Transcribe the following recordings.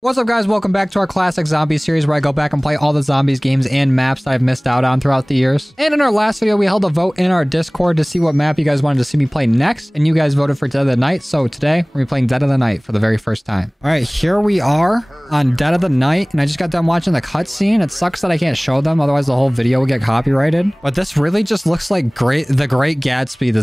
What's up guys, welcome back to our classic zombie series where I go back and play all the zombies games and maps that I've missed out on throughout the years. And in our last video, we held a vote in our Discord to see what map you guys wanted to see me play next, and you guys voted for Dead of the Night, so today we're playing Dead of the Night for the very first time. Alright, here we are on Dead of the Night, and I just got done watching the cutscene. It sucks that I can't show them, otherwise the whole video would get copyrighted. But this really just looks like great the Great Gatsby, the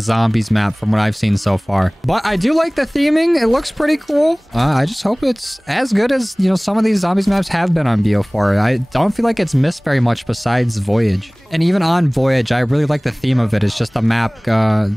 zombies map from what I've seen so far. But I do like the theming, it looks pretty cool. Uh, I just hope it's as good as, you know, some of these zombies maps have been on BO4. I don't feel like it's missed very much besides Voyage. And even on Voyage, I really like the theme of it. It's just the map uh,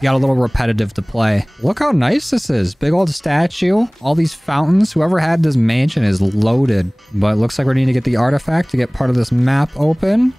got a little repetitive to play. Look how nice this is. Big old statue. All these fountains. Whoever had this mansion is loaded. But it looks like we need to get the artifact to get part of this map open.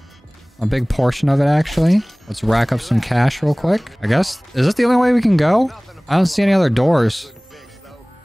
A big portion of it, actually. Let's rack up some cash real quick. I guess. Is this the only way we can go? I don't see any other doors.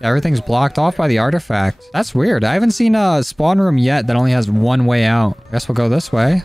Everything's blocked off by the artifact. That's weird. I haven't seen a spawn room yet that only has one way out. I guess we'll go this way.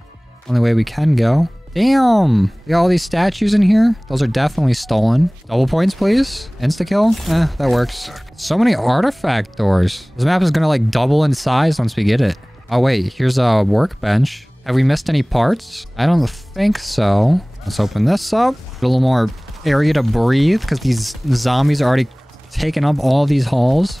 Only way we can go. Damn. You got all these statues in here? Those are definitely stolen. Double points, please. Insta-kill? Eh, that works. So many artifact doors. This map is gonna like double in size once we get it. Oh wait, here's a workbench. Have we missed any parts? I don't think so. Let's open this up. Get a little more area to breathe because these zombies are already taking up all these halls.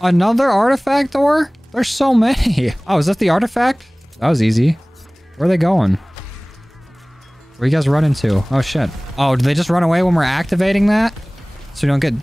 Another artifact door? There's so many. Oh, is that the artifact? That was easy. Where are they going? Where you guys running to? Oh, shit. Oh, do they just run away when we're activating that? So we don't get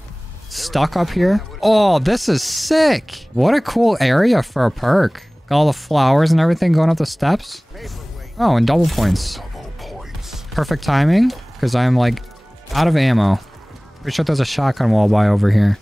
stuck up here? Oh, this is sick. What a cool area for a perk. Got all the flowers and everything going up the steps. Oh, and double points. Perfect timing, because I'm, like, out of ammo. Pretty sure there's a shotgun wall by over here.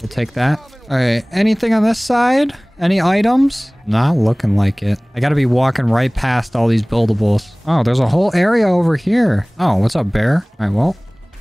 We'll take that. All right, anything on this side? Any items? Not looking like it. I gotta be walking right past all these buildables. Oh, there's a whole area over here. Oh, what's up, bear? All right, well,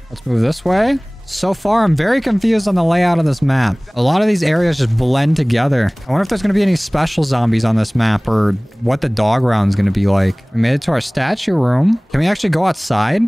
let's move this way. So far, I'm very confused on the layout of this map. A lot of these areas just blend together. I wonder if there's going to be any special zombies on this map or what the dog round is going to be like. We made it to our statue room. Can we actually go outside?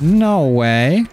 No way.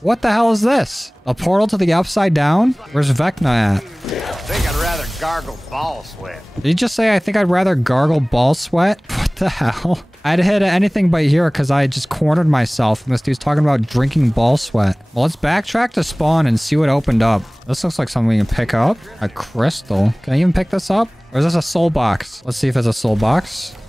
What the hell is this? A portal to the upside down? Where's Vecna at? I think I'd rather gargle ball sweat. Did you just say I think I'd rather gargle ball sweat? What the hell? I'd hit anything but here because I just cornered myself and this dude's talking about drinking ball sweat. Well, let's backtrack to spawn and see what opened up. This looks like something we can pick up. A crystal. Can I even pick this up? Or is this a soul box? Let's see if it's a soul box.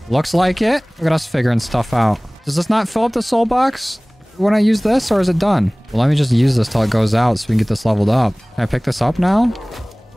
Looks like it. Look at us figuring stuff out. Does this not fill up the soul box? When I use this or is it done? Well, let me just use this till it goes out so we can get this leveled up. Can I pick this up now?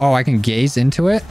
Oh, I can gaze into it?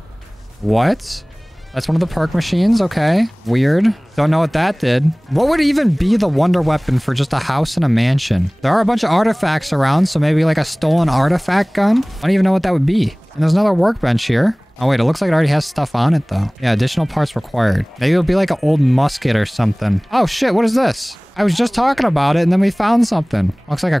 What? That's one of the perk machines. Okay. Weird. Don't know what that did. What would even be the wonder weapon for just a house and a mansion? There are a bunch of artifacts around, so maybe like a stolen artifact gun? I don't even know what that would be. And there's another workbench here. Oh, wait, it looks like it already has stuff on it, though. Yeah, additional parts required. Maybe it'll be like an old musket or something. Oh, shit, what is this? I was just talking about it, and then we found something. Looks like a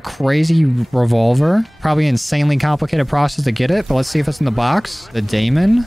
crazy revolver. Probably insanely complicated process to get it, but let's see if it's in the box. The Daemon.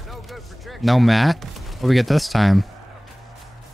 No mat. What do we get this time?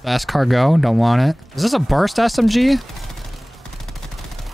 Last cargo. Don't want it. Is this a burst SMG?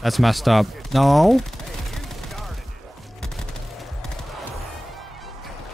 That's messed up. No.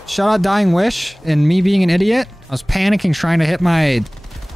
Shout out Dying Wish and me being an idiot. I was panicking trying to hit my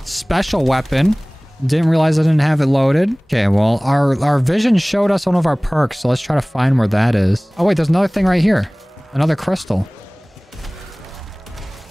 special weapon. Didn't realize I didn't have it loaded. Okay, well, our, our vision showed us one of our perks, so let's try to find where that is. Oh, wait, there's another thing right here. Another crystal.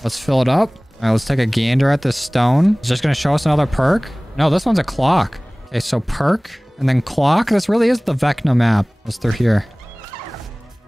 Let's fill it up. All right, let's take a gander at this stone. It's just going to show us another perk. No, this one's a clock. Okay, so perk and then clock. This really is the Vecna map. What's through here?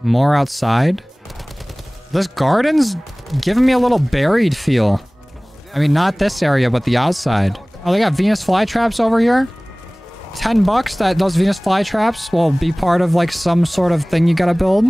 More outside. This garden's giving me a little buried feel. I mean, not this area, but the outside. Oh, they got Venus flytraps over here. 10 bucks that those Venus flytraps will be part of like some sort of thing you gotta build.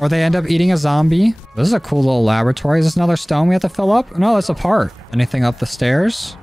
Or they end up eating a zombie. This is a cool little laboratory. Is this another stone we have to fill up? No, that's a part. Anything up the stairs?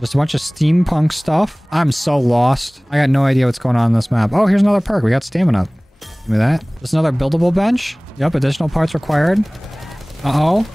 Just a bunch of steampunk stuff. I'm so lost. I got no idea what's going on in this map. Oh, here's another perk. We got stamina. Give me that. Just another buildable bench. Yep, additional parts required. Uh-oh.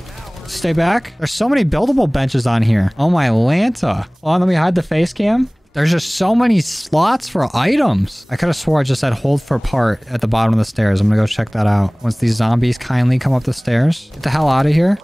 Stay back. There's so many buildable benches on here. Oh my Lanta. Oh, hold on, let me hide the face cam. There's just so many slots for items. I could have swore I just said hold for part at the bottom of the stairs. I'm gonna go check that out. Once these zombies kindly come up the stairs. Get the hell out of here,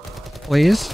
please.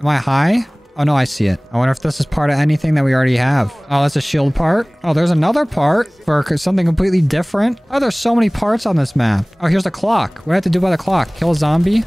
Am I high? Oh, no, I see it. I wonder if this is part of anything that we already have. Oh, that's a shield part. Oh, there's another part for something completely different. Oh, there's so many parts on this map. Oh, here's the clock. What do I have to do by the clock? Kill a zombie?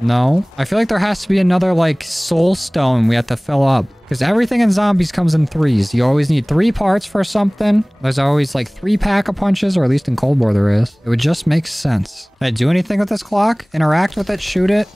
No. I feel like there has to be another, like, soul stone we have to fill up. Because everything in zombies comes in threes. You always need three parts for something. There's always, like, three pack-a-punches, or at least in Cold War there is. It would just make sense. Can I do anything with this clock? Interact with it? Shoot it?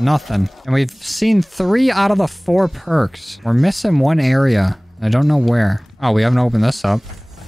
Nothing. And we've seen three out of the four perks. We're missing one area. I don't know where. Oh, we haven't opened this up.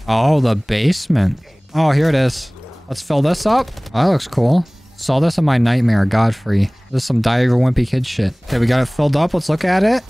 Oh, the basement. Oh, here it is. Let's fill this up. Oh, that looks cool. Saw this in my nightmare, Godfrey. This is some Diaper Wimpy Kid shit. Okay, we got it filled up. Let's look at it.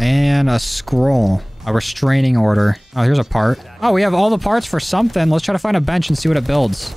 And a scroll. A restraining order. Oh, here's a part. Oh, we have all the parts for something. Let's try to find a bench and see what it builds.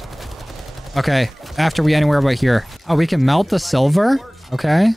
Okay, after we anywhere but here. Oh, we can melt the silver? Okay.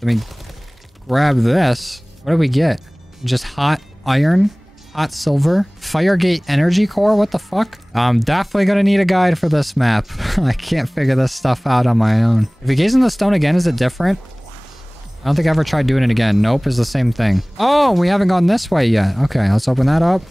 Let me grab this. What do we get? Just hot iron? Hot silver? Firegate energy core? What the fuck? I'm definitely gonna need a guide for this map. I can't figure this stuff out on my own. If we gaze in the stone again, is it different? I don't think I ever tried doing it again. Nope, it's the same thing. Oh, we haven't gone this way yet. Okay, let's open that up.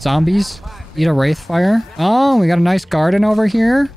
Zombies. Eat a wraith fire. Oh, we got a nice garden over here.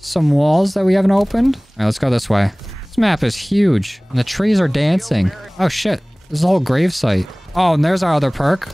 Some walls that we haven't opened. All right, let's go this way. This map is huge. And the trees are dancing. Oh, shit. This is a whole grave site. Oh, and there's our other perk.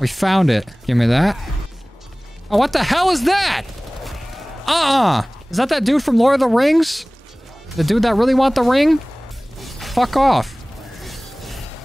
We found it. Give me that. Oh, what the hell is that? Uh-uh. Is that that dude from Lord of the Rings? The dude that really want the ring? Fuck off.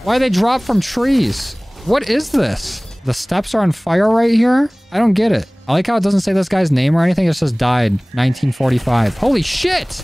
Why they drop from trees? What is this? The steps are on fire right here? I don't get it. I like how it doesn't say this guy's name or anything. It just says died 1945. Holy shit!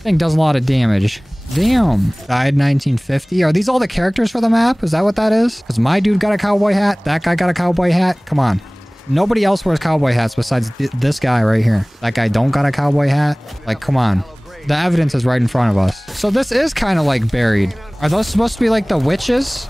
Thing does a lot of damage. Damn. Died 1950. Are these all the characters for the map? Is that what that is? Because my dude got a cowboy hat. That guy got a cowboy hat. Come on. Nobody else wears cowboy hats besides th this guy right here. That guy don't got a cowboy hat. Like, come on. The evidence is right in front of us. So this is kind of like buried. Are those supposed to be like the witches?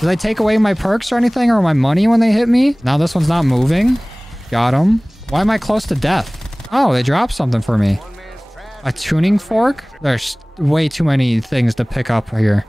Do they take away my perks or anything or my money when they hit me? Now this one's not moving. Got him. Why am I close to death? Oh, they dropped something for me. A tuning fork? There's way too many things to pick up here.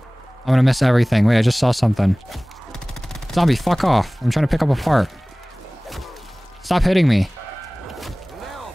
I'm gonna miss everything. Wait, I just saw something. Zombie, fuck off. I'm trying to pick up a part. Stop hitting me.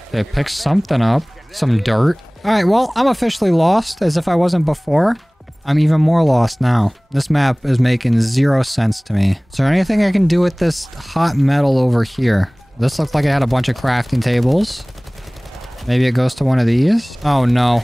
Okay, pick something up. Some dirt. Alright, well, I'm officially lost as if I wasn't before. I'm even more lost now. This map is making zero sense to me. Is there anything I can do with this hot metal over here? This looked like it had a bunch of crafting tables. Maybe it goes to one of these? Oh, no.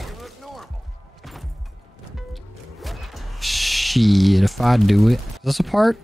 Shit, if I do it. Is this a part?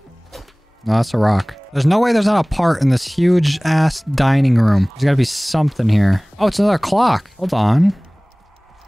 No, that's a rock. There's no way there's not a part in this huge ass dining room. There's gotta be something here. Oh, it's another clock. Hold on.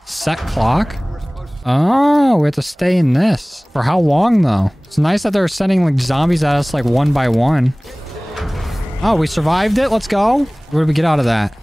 Set clock? Oh, we have to stay in this. For how long though? It's nice that they're sending like zombies at us like one by one. Oh, we survived it. Let's go. Where did we get out of that?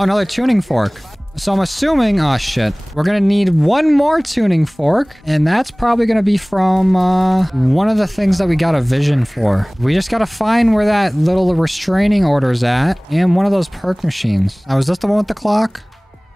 Oh, another tuning fork. So I'm assuming, oh shit, we're gonna need one more tuning fork, and that's probably gonna be from uh, one of the things that we got a vision for. We just gotta find where that little restraining order's at, and one of those perk machines. Now, is this the one with the clock?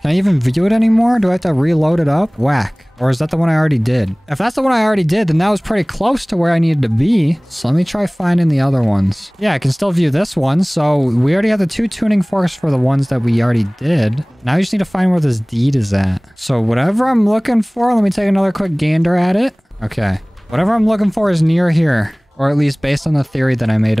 Can I even view it anymore? Do I have to reload it up? Whack. Or is that the one I already did? If that's the one I already did, then that was pretty close to where I needed to be. So let me try finding the other ones. Yeah, I can still view this one. So we already have the two tuning forks for the ones that we already did. Now I just need to find where this deed is at. So whatever I'm looking for, let me take another quick gander at it. Okay. Whatever I'm looking for is near here. Or at least based on the theory that I made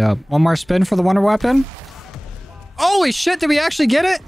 up. One more spin for the wonder weapon. Holy shit, did we actually get it?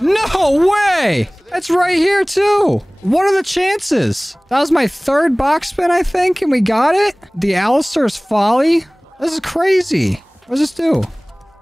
No way! That's right here too. What are the chances? That was my third box spin, I think, and we got it? The Alistair's Folly? This is crazy. What does this do?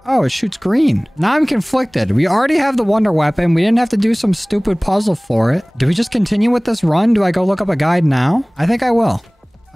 Oh, it shoots green. Now I'm conflicted. We already have the wonder weapon. We didn't have to do some stupid puzzle for it. Do we just continue with this run? Do I go look up a guide now? I think I will.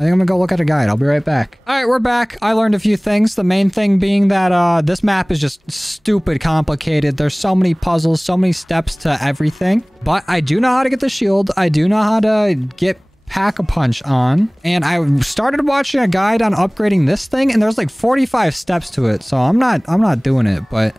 I think I'm gonna go look at a guide. I'll be right back. All right, we're back. I learned a few things. The main thing being that uh, this map is just stupid complicated. There's so many puzzles, so many steps to everything. But I do know how to get the shield. I do know how to get Pack-a-Punch on. And I started watching a guide on upgrading this thing, and there's like 45 steps to it. So I'm not, I'm not doing it, but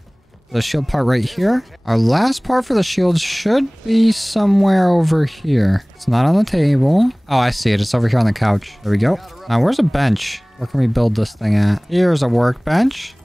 the shield part right here. Our last part for the shield should be somewhere over here. It's not on the table. Oh, I see it. It's over here on the couch. There we go. Now, where's a bench? Where can we build this thing at? Here's a workbench.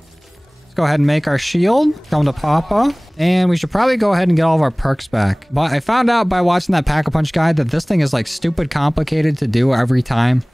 Let's go ahead and make our shield. Come to Papa. And we should probably go ahead and get all of our perks back. But I found out by watching that Pack-a-Punch guide that this thing is like stupid complicated to do every time.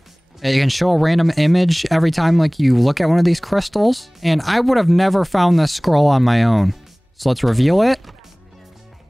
You can show a random image every time like you look at one of these crystals. And I would have never found this scroll on my own. So let's reveal it.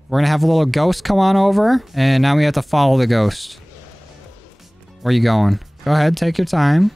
We're going to have a little ghost come on over. And now we have to follow the ghost. Where are you going? Go ahead, take your time.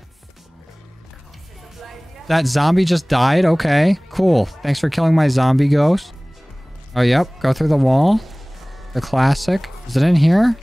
That zombie just died? Okay, cool. Thanks for killing my zombie ghost. Oh, yep. Go through the wall. The classic. Is it in here?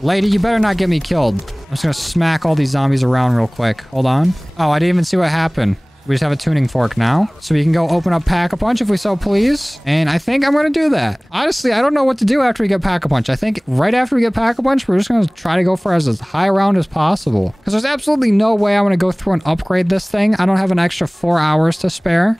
Lady, you better not get me killed. I'm just gonna smack all these zombies around real quick. Hold on. Oh, I didn't even see what happened. We just have a tuning fork now. So we can go open up Pack-a-Punch if we so please. And I think I'm going to do that. Honestly, I don't know what to do after we get Pack-a-Punch. I think right after we get Pack-a-Punch, we're just going to try to go for as, as high round as possible. Because there's absolutely no way I'm going to go through and upgrade this thing. I don't have an extra four hours to spare.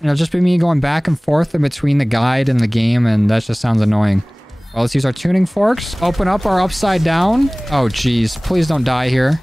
And it'll just be me going back and forth in between the guide and the game. And that just sounds annoying. Well, let's use our tuning forks. Open up our upside down. Oh, jeez. Please don't die here.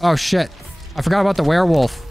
Oh, shit. I forgot about the werewolf.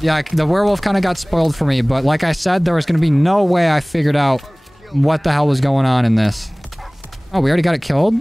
Yeah, the werewolf kind of got spoiled for me, but like I said, there was going to be no way I figured out what the hell was going on in this. Oh, we already got it killed?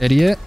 Idiot.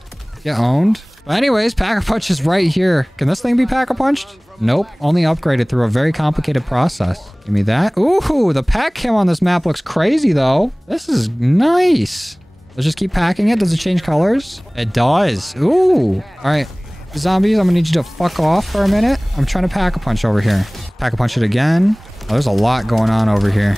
Get owned. But anyways, Pack-a-Punch is right here. Can this thing be Pack-a-Punched? Nope. Only upgraded through a very complicated process. Give me that. Ooh, the pack cam on this map looks crazy, though. This is nice. Let's just keep packing it. Does it change colors? It does. Ooh. All right. Zombies, I'm gonna need you to fuck off for a minute. I'm trying to pack a punch over here. Pack a punch it again. Oh, there's a lot going on over here.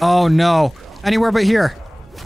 Oh no. Anywhere but here.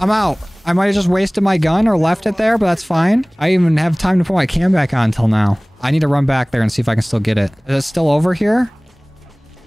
I'm out. I might have just wasted my gun or left it there, but that's fine. I even have time to put my cam back on until now. I need to run back there and see if I can still get it. Is it still over here?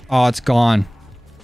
Oh, it's gone.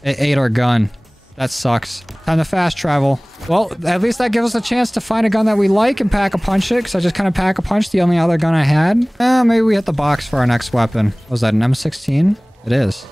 It ate our gun. That sucks. Time to fast travel. Well, at least that gives us a chance to find a gun that we like and pack a punch it, because I just kind of pack a punch the only other gun I had. Eh, maybe we hit the box for our next weapon. Was that an M16? It is.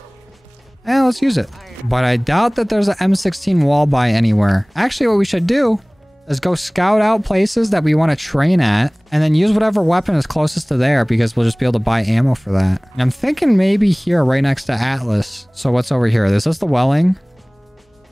Eh, let's use it. But I doubt that there's an M16 wall by anywhere. Actually, what we should do is go scout out places that we want to train at and then use whatever weapon is closest to there because we'll just be able to buy ammo for that. And I'm thinking maybe here right next to Atlas. So what's over here? Is this is the Welling?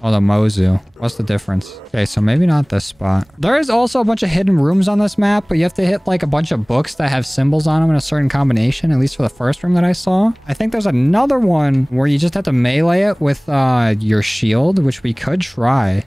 Oh, the Mozu. What's the difference? Okay, so maybe not this spot. There is also a bunch of hidden rooms on this map, but you have to hit like a bunch of books that have symbols on them in a certain combination, at least for the first room that I saw. I think there's another one where you just have to melee it with uh, your shield, which we could try.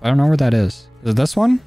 I don't know where that is. Is it this one?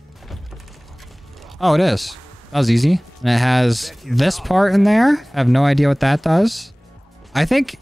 Oh, it is. That was easy. And it has this part in there. I have no idea what that does. I think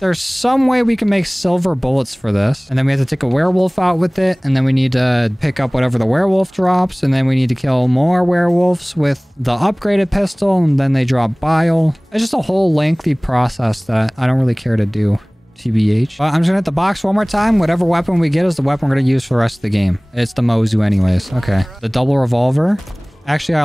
there's some way we can make silver bullets for this. And then we have to take a werewolf out with it. And then we need to pick up whatever the werewolf drops. And then we need to kill more werewolves with the upgraded pistol. And then they drop bile. It's just a whole lengthy process that I don't really care to do. TBH. Well, I'm just gonna hit the box one more time. Whatever weapon we get is the weapon we're gonna use for the rest of the game. It's the Mozu anyways. Okay. The double revolver. Actually, I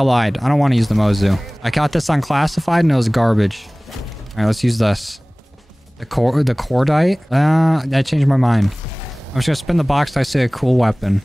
lied. I don't want to use the Mozu. I got this on classified and it was garbage. All right, let's use this. The core, the cordite. Uh, I changed my mind. I'm just gonna spin the box I see a cool weapon.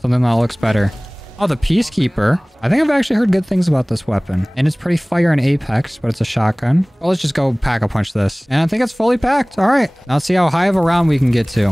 Something that looks better. Oh, the Peacekeeper. I think I've actually heard good things about this weapon. And it's pretty fire in Apex, but it's a shotgun. Well, let's just go pack a punch this. And I think it's fully packed. All right. Now let's see how high of a round we can get to.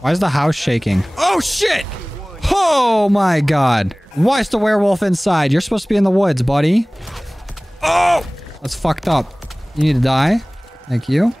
Why is the house shaking? Oh, shit! Oh, my God. Why is the werewolf inside? You're supposed to be in the woods, buddy. Oh! That's fucked up. You need to die. Thank you.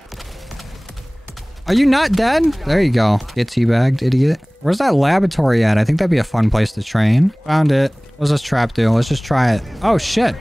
Are you not dead? There you go. Get teabagged, idiot. Where's that laboratory at? I think that'd be a fun place to train. Found it. What's this trap do? Let's just try it. Oh, shit.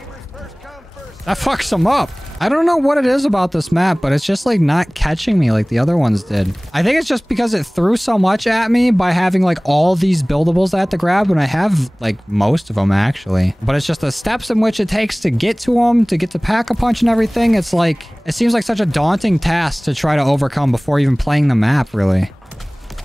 That fucks him up. I don't know what it is about this map, but it's just like not catching me like the other ones did. I think it's just because it threw so much at me by having like all these buildables I had to grab and I have like most of them actually. But it's just the steps in which it takes to get to them, to get to pack-a-punch and everything. It's like, it seems like such a daunting task to try to overcome before even playing the map really.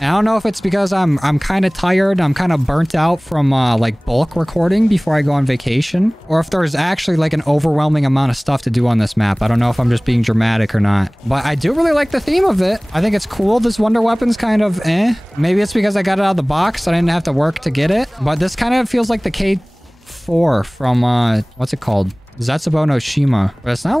I don't know if it's because I'm I'm kind of tired. I'm kind of burnt out from uh, like bulk recording before I go on vacation. Or if there's actually like an overwhelming amount of stuff to do on this map. I don't know if I'm just being dramatic or not. But I do really like the theme of it. I think it's cool. This wonder weapon's kind of eh. Maybe it's because I got it out of the box. I didn't have to work to get it. But this kind of feels like the K4 from, uh, what's it called? Zetsubou no Shima. But it's not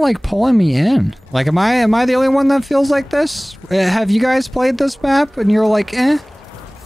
like pulling me in. Like, am I am I the only one that feels like this? Uh, Have you guys played this map and you're like, eh?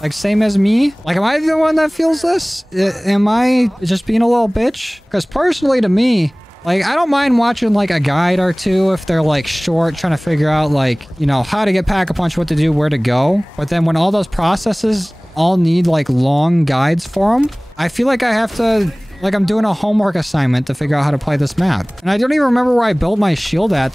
Like, same as me? Like, am I the one that feels this? Uh, am I just being a little bitch? Because personally to me, like, I don't mind watching, like, a guide or two if they're, like, short, trying to figure out, like, you know, how to get Pack-a-Punch, what to do, where to go. But then when all those processes all need, like, long guides for them, I feel like I have to like I'm doing a homework assignment to figure out how to play this map. And I don't even remember where I built my shield at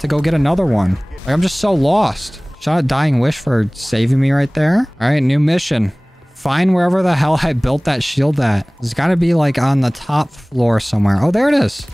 to go get another one. Like I'm just so lost. Shout out Dying Wish for saving me right there. All right, new mission. Find wherever the hell I built that shield at. It's got to be like on the top floor somewhere. Oh, there it is.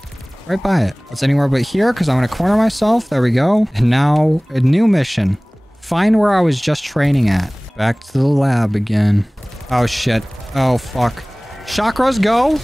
Right by it. It's anywhere but here because I'm to corner myself. There we go. And now a new mission. Find where I was just training at. Back to the lab again. Oh, shit. Oh, fuck. Chakrams, go.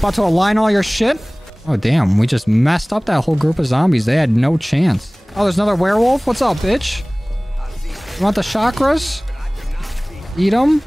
About to align all your shit? Oh, damn. We just messed up that whole group of zombies. They had no chance. Oh, there's another werewolf? What's up, bitch? You want the chakrams? Eat them.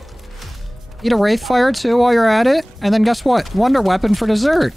Eat a wraith fire, too, while you're at it. And then guess what? Wonder weapon for dessert.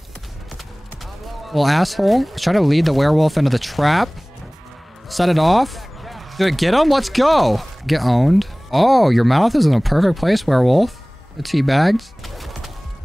Little asshole. Try to lead the werewolf into the trap. Set it off. Did it get him? Let's go. Get owned. Oh, your mouth is in a perfect place, werewolf. The tea bags.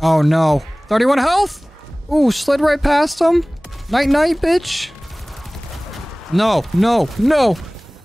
Oh, no. 31 health? Ooh, slid right past him. Night night, bitch. No, no, no.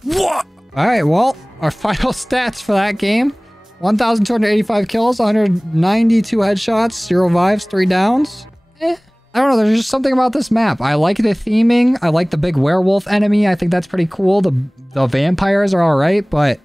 What? All right, well, our final stats for that game. 1,285 kills, 192 headshots, 0 vibes, 3 downs. Eh. I don't know, there's just something about this map. I like the theming. I like the big werewolf enemy. I think that's pretty cool. The, the vampires are alright, but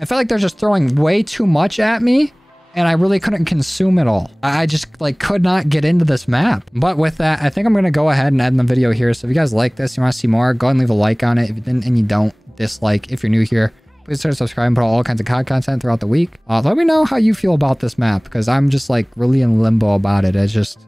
I feel like they're just throwing way too much at me and I really couldn't consume it all. I just like could not get into this map. But with that, I think I'm going to go ahead and end the video here. So if you guys like this, you want to see more, go ahead and leave a like on it. If you didn't and you don't, dislike. If you're new here, please start subscribing put all kinds of COD content throughout the week. Uh, let me know how you feel about this map because I'm just like really in limbo about it. It's just,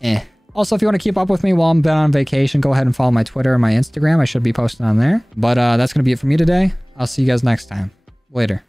eh. Also, if you want to keep up with me while I'm been on vacation, go ahead and follow my Twitter and my Instagram. I should be posting on there. But uh, that's going to be it for me today. I'll see you guys next time. Later.